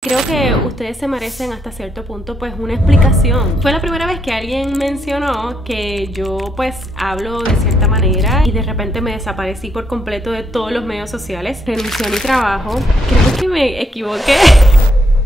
Creo que ustedes se merecen hasta cierto punto pues una explicación. Fue la primera vez que alguien mencionó que yo pues hablo de cierta manera y de repente me desaparecí por completo de todos los medios sociales. Renuncié a mi trabajo. Creo que me equivoqué.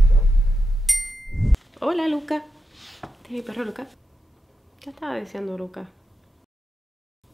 Hola Luca. Este es mi perro Luca. ¿Qué estaba diciendo Luca?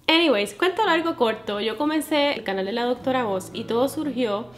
Anyways, cuento largo corto. Yo comencé el canal de la doctora Voz y todo surgió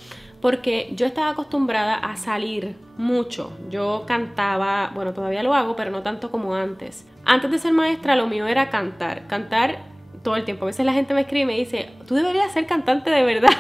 porque yo estaba acostumbrada a salir mucho. Yo cantaba, bueno, todavía lo hago, pero no tanto como antes. Antes de ser maestra, lo mío era cantar. Cantar todo el tiempo. A veces la gente me escribe y me dice, tú deberías ser cantante de verdad.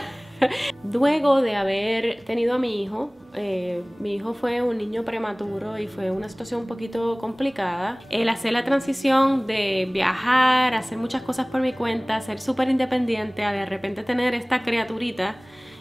Luego de haber tenido a mi hijo, eh, mi hijo fue un niño prematuro y fue una situación un poquito complicada. El hacer la transición de viajar, hacer muchas cosas por mi cuenta, ser súper independiente, a de repente tener esta criaturita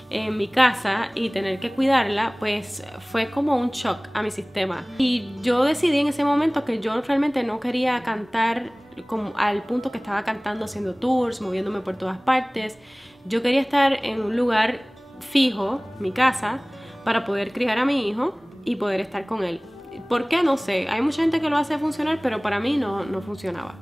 en mi casa y tener que cuidarla, pues fue como un shock a mi sistema. Y yo decidí en ese momento que yo realmente no quería cantar como al punto que estaba cantando, haciendo tours, moviéndome por todas partes. Yo quería estar en un lugar fijo, mi casa, para poder criar a mi hijo y poder estar con él. ¿Por qué? No sé. Hay mucha gente que lo hace funcionar, pero para mí no, no funcionaba.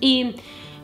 Y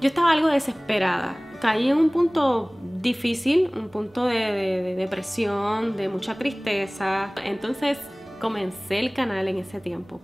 yo estaba algo desesperada caí en un punto difícil, un punto de, depresión, de mucha tristeza. Entonces comencé el canal en ese tiempo.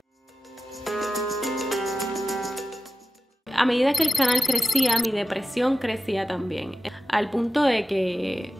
A medida que el canal crecía, mi depresión crecía también. Al punto de que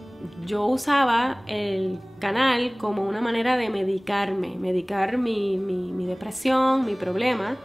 yo usaba el canal como una manera de medicarme, medicar mi, mi depresión, mi problema.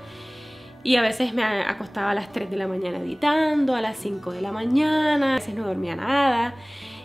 Y a veces me acostaba a las 3 de la mañana editando, a las 5 de la mañana, a veces no dormía nada.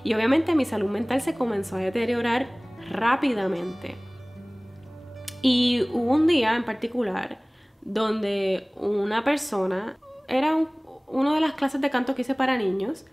Y obviamente mi salud mental se comenzó a deteriorar rápidamente. Y hubo un día en particular donde una persona, era una de las clases de canto que hice para niños,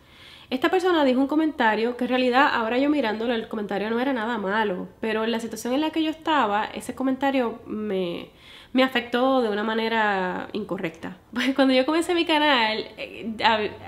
esta persona dijo un comentario que en realidad ahora yo mirándolo el comentario no era nada malo, pero en la situación en la que yo estaba, ese comentario me, me afectó de una manera incorrecta. Pues cuando yo comencé mi canal, eh,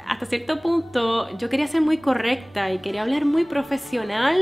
hasta cierto punto yo quería ser muy correcta y quería hablar muy profesional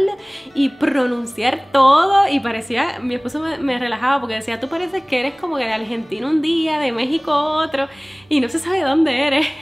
y pronunciar todo y parecía, mi esposo me, relajaba porque decía, tú pareces que eres como de Argentina un día, de México otro y no se sabe dónde eres.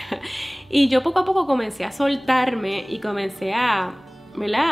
Y yo poco a poco comencé a soltarme y comencé a,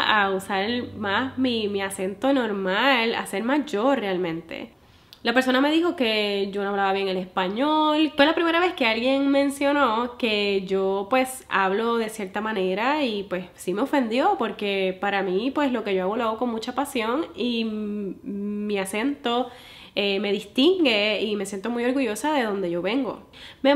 a usar más mi, acento normal, a ser yo realmente. La persona me dijo que yo no hablaba bien el español. Fue la primera vez que alguien mencionó que yo pues hablo de cierta manera y pues sí me ofendió porque para mí pues lo que yo hago lo hago con mucha pasión y mi acento eh, me distingue y me siento muy orgullosa de donde yo vengo. Me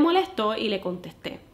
molestó y le contesté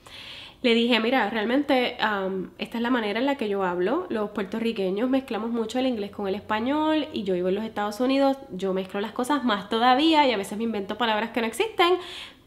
le dije, mira, realmente esta es la manera en la que yo hablo. Los puertorriqueños mezclamos mucho el inglés con el español y yo vivo en los Estados Unidos, yo mezclo las cosas más todavía y a veces me invento palabras que no existen,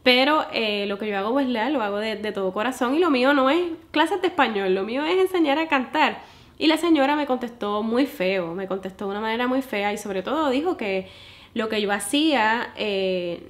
pero eh, lo que yo hago, pues lo hago de todo corazón y lo mío no es clases de español, lo mío es enseñar a cantar. Y la señora me contestó muy feo, me contestó de una manera muy fea y sobre todo dijo que lo que yo hacía eh,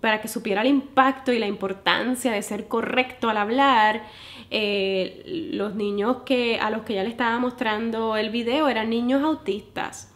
para que supiera el impacto y la importancia de ser correcto al hablar. Eh, los niños que, a los que ya le estaba mostrando el video eran niños autistas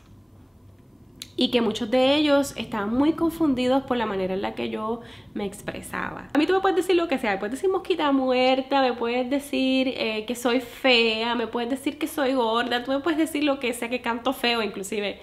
y que muchos de ellos estaban muy confundidos por la manera en la que yo me expresaba. A mí tú me puedes decir lo que sea, me puedes decir mosquita muerta, me puedes decir eh, que soy fea, me puedes decir que soy gorda, tú me puedes decir lo que sea, que canto feo inclusive.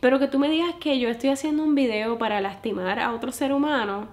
Pero que tú me digas que yo estoy haciendo un video para lastimar a otro ser humano,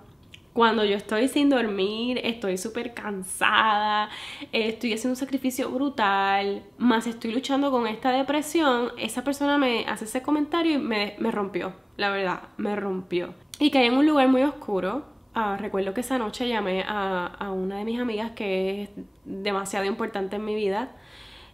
cuando yo estoy sin dormir, estoy súper cansada, estoy haciendo un sacrificio brutal, más estoy luchando con esta depresión, esa persona me hace ese comentario y me, rompió, la verdad, me rompió. Y caí en un lugar muy oscuro. Ah, recuerdo que esa noche llamé a, a una de mis amigas que es demasiado importante en mi vida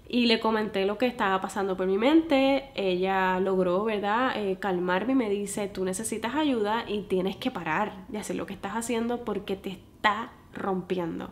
y le comenté lo que estaba pasando por mi mente. Ella logró, ¿verdad?, eh, calmarme y me dice, tú necesitas ayuda y tienes que parar de hacer lo que estás haciendo porque te está rompiendo.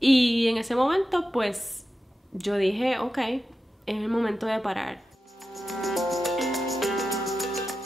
Y en ese momento, pues, yo dije, ok, es el momento de parar.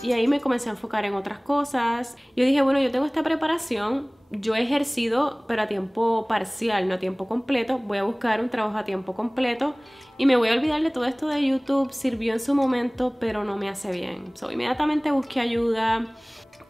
Y ahí me comencé a enfocar en otras cosas. Yo dije, bueno, yo tengo esta preparación, yo he ejercido, pero a tiempo parcial, no a tiempo completo. Voy a buscar un trabajo a tiempo completo y me voy a olvidar de todo esto de YouTube. Sirvió en su momento, pero no me hace bien. So, inmediatamente busqué ayuda.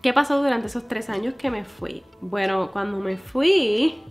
¿Qué pasó durante esos tres años que me fui? Bueno, cuando me fui,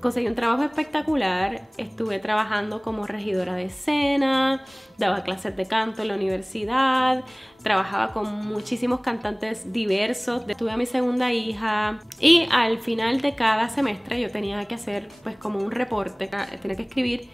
conseguí un trabajo espectacular, estuve trabajando como regidora de escena, daba clases de canto en la universidad, trabajaba con muchísimos cantantes diversos, tuve a mi segunda hija y al final de cada semestre yo tenía que hacer pues como un reporte, tenía que escribir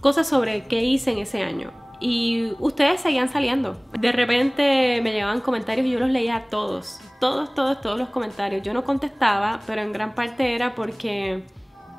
cosas sobre qué hice en ese año. Y ustedes seguían saliendo. De repente me llegaban comentarios y yo los leía todos, todos, todos, todos los comentarios. Yo no contestaba, pero en gran parte era porque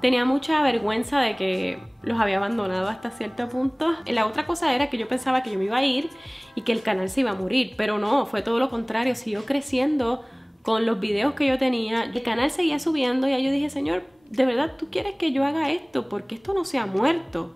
tenía mucha vergüenza de que los había abandonado hasta cierto punto. La otra cosa era que yo pensaba que yo me iba a ir y que el canal se iba a morir, pero no, fue todo lo contrario, siguió creciendo con los videos que yo tenía. El canal seguía subiendo y yo dije, Señor, ¿de verdad tú quieres que yo haga esto? Porque esto no se ha muerto.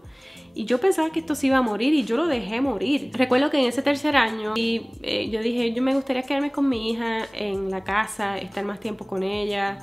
Y yo pensaba que esto se iba a morir y yo lo dejé morir. Recuerdo que en ese tercer año y, eh, yo dije, yo me gustaría quedarme con mi hija en la casa, estar más tiempo con ella.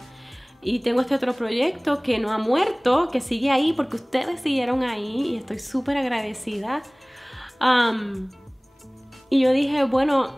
Y tengo este otro proyecto que no ha muerto, que sigue ahí porque ustedes siguieron ahí y estoy súper agradecida. y yo dije, bueno,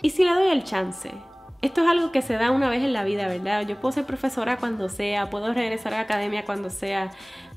¿y si le doy el chance? Esto es algo que se da una vez en la vida, ¿verdad? Yo puedo ser profesora cuando sea, puedo regresar a la academia cuando sea,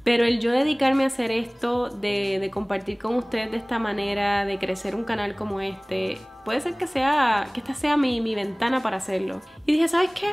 pero el yo dedicarme a hacer esto, de, compartir con ustedes de esta manera, de crecer un canal como este, puede ser que sea, que esta sea mi, ventana para hacerlo. Y dije, ¿sabes qué?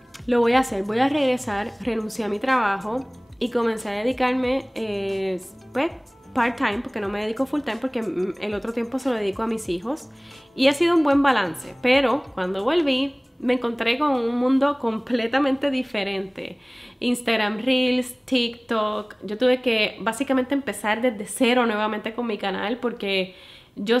Lo voy a hacer, voy a regresar, renuncié a mi trabajo y comencé a dedicarme, eh, pues, part-time, porque no me dedico full-time, porque el otro tiempo se lo dedico a mis hijos. Y ha sido un buen balance, pero cuando volví me encontré con un mundo completamente diferente. Instagram Reels, TikTok. Yo tuve que básicamente empezar desde cero nuevamente con mi canal porque yo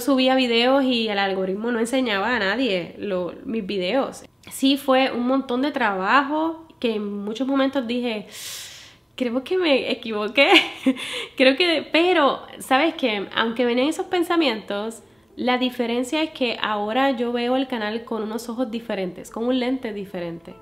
subía videos y el algoritmo no enseñaba a nadie mis videos. Sí fue un montón de trabajo que en muchos momentos dije, creo que me equivoqué. creo que, pero, ¿sabes qué? Aunque venían esos pensamientos, la diferencia es que ahora yo veo el canal con unos ojos diferentes, con un lente diferente.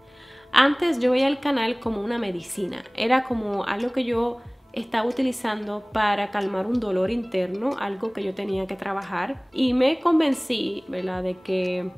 Antes yo veía el canal como una medicina, era como algo que yo estaba utilizando para calmar un dolor interno, algo que yo tenía que trabajar y me convencí, ¿verdad?, de que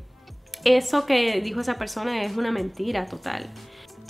eso que dijo esa persona es una mentira total.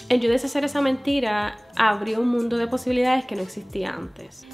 El yo deshacer esa mentira abrió un mundo de posibilidades que no existía antes.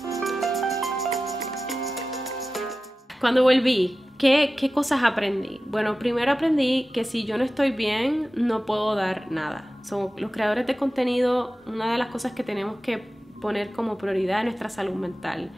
Cuando volví, ¿qué, cosas aprendí? Bueno, primero aprendí que si yo no estoy bien, no puedo dar nada. Son los creadores de contenido, una de las cosas que tenemos que poner como prioridad es nuestra salud mental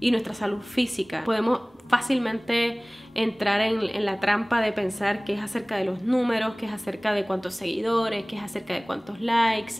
y nuestra salud física. Podemos fácilmente entrar en, en, la trampa de pensar que es acerca de los números, que es acerca de cuántos seguidores, que es acerca de cuántos likes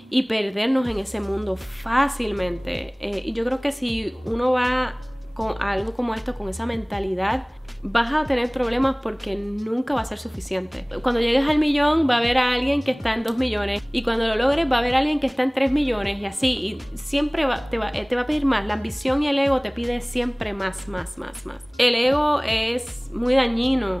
y perdernos en ese mundo fácilmente. Eh, y yo creo que si uno va con algo como esto, con esa mentalidad, vas a tener problemas porque nunca va a ser suficiente. Cuando llegues al millón va a haber a alguien que está en 2 millones y cuando lo logres va a haber a alguien que está en 3 millones y así. Y siempre te, va, eh, te va a pedir más. La ambición y el ego te pide siempre más, más, más, más. El ego es muy dañino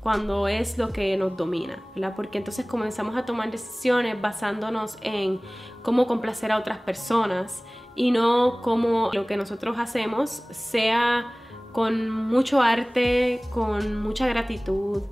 cuando es lo que nos domina, ¿verdad? Porque entonces comenzamos a tomar decisiones basándonos en cómo complacer a otras personas y no como lo que nosotros hacemos sea con mucho arte, con mucha gratitud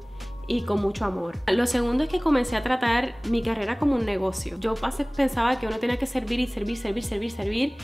y con mucho amor. Lo segundo es que comencé a tratar mi carrera como un negocio. Yo pensaba que uno tenía que servir y servir, servir, servir, servir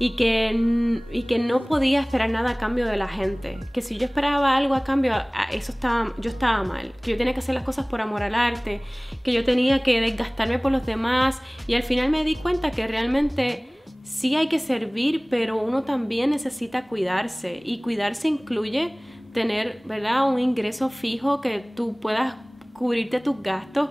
y que, y que no podía esperar nada a cambio de la gente. Que si yo esperaba algo a cambio, eso estaba, yo estaba mal. Que yo tenía que hacer las cosas por amor al arte, que yo tenía que desgastarme por los demás y al final me di cuenta que realmente sí hay que servir, pero uno también necesita cuidarse y cuidarse incluye tener, ¿verdad? Un ingreso fijo que tú puedas cubrirte tus gastos,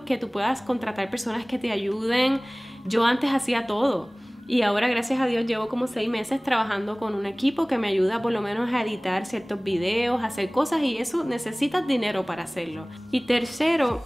que tú puedas contratar personas que te ayuden. Yo antes hacía todo y ahora gracias a Dios llevo como seis meses trabajando con un equipo que me ayuda por lo menos a editar ciertos videos, a hacer cosas y eso necesitas dinero para hacerlo. Y tercero,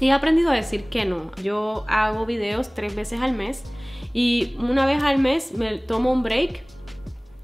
he aprendido a decir que no. Yo hago videos tres veces al mes y una vez al mes me tomo un break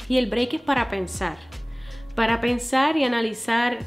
y el break es para pensar, para pensar y analizar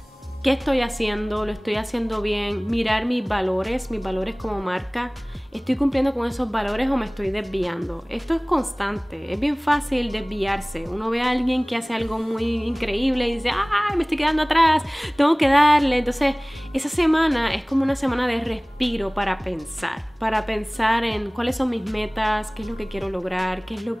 qué estoy haciendo, lo estoy haciendo bien, mirar mis valores, mis valores como marca, estoy cumpliendo con esos valores o me estoy desviando. Esto es constante, es bien fácil desviarse. Uno ve a alguien que hace algo muy increíble y dice, ¡ay, me estoy quedando atrás! Tengo que darle. Entonces, esa semana es como una semana de respiro para pensar, para pensar en cuáles son mis metas, qué es lo que quiero lograr, qué es lo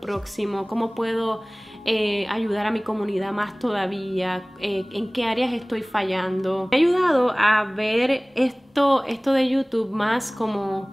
próximo, cómo puedo eh, ayudar a mi comunidad más todavía, eh, en qué áreas estoy fallando. Me ha ayudado a ver esto, esto de YouTube más como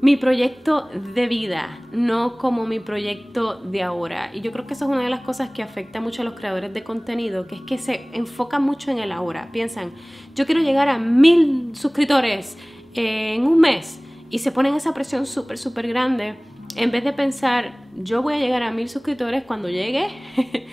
mi proyecto de vida, no como mi proyecto de ahora. Y yo creo que eso es una de las cosas que afecta mucho a los creadores de contenido, que es que se enfocan mucho en el ahora. Piensan, yo quiero llegar a mil suscriptores en un mes y se ponen esa presión súper, súper grande en vez de pensar, yo voy a llegar a mil suscriptores cuando llegue,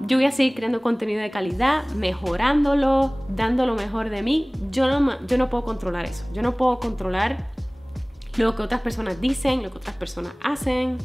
yo voy a seguir creando contenido de calidad, mejorándolo, dando lo mejor de mí. Yo no, yo no puedo controlar eso. Yo no puedo controlar lo que otras personas dicen, lo que otras personas hacen.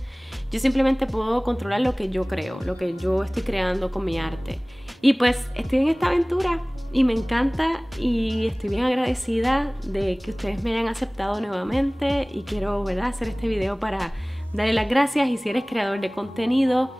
Yo simplemente puedo controlar lo que yo creo, lo que yo estoy creando con mi arte. Y pues estoy en esta aventura y me encanta y estoy bien agradecida de que ustedes me hayan aceptado nuevamente y quiero ¿verdad? hacer este video para darle las gracias y si eres creador de contenido,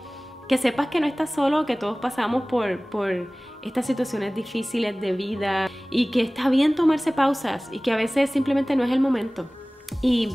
que sepas que no estás solo, que todos pasamos por, por estas situaciones difíciles de vida y que está bien tomarse pausas y que a veces simplemente no es el momento. Y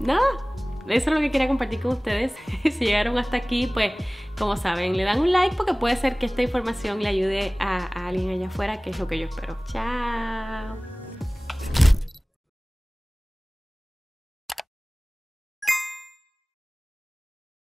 nada, eso es lo que quería compartir con ustedes. si llegaron hasta aquí, pues como saben, le dan un like porque puede ser que esta información le ayude a, alguien allá afuera, que es lo que yo espero. Chao.